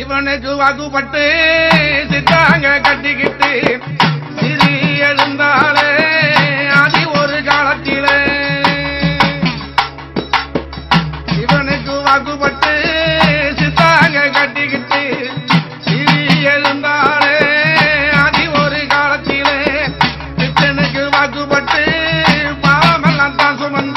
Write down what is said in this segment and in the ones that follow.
சிவனுக்கு வாக்குப்பட்டு சித்தாங்க கட்டிக்கிட்டு சிறி எழுந்தால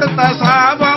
கொடுத்த சாபம்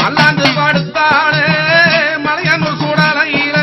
மல்லாந்து படுத்தானே மலையனூர் சூடாலையில.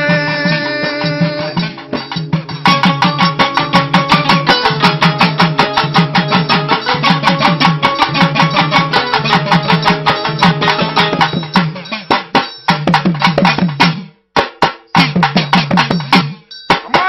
அம்மா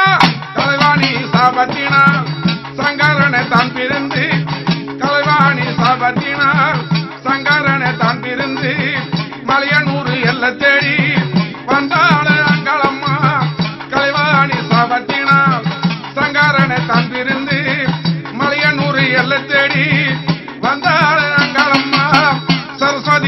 தலைவாணி சாபத்தினா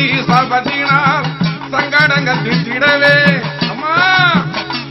பத்தி சாபத்தினார் சங்கடங்கள் திடவே அம்மா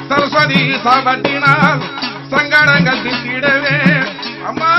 சரஸ்வதி சாபத்தினார் சங்கடங்கள் திடவே அம்மா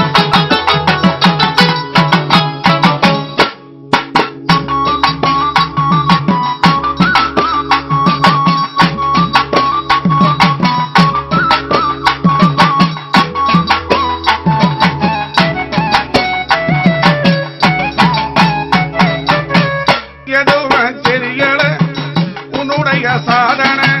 சாதன.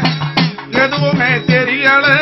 எதுவுமே தெரியல.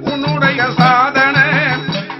உன்னுடைய சாதனை.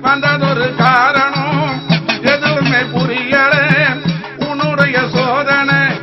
வந்ததொரு காரணம் எதுவுமே புரியல. உன்னுடைய சோதனை.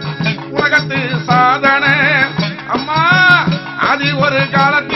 உலகத்து சாதனை. அம்மா அது ஒரு காலத்து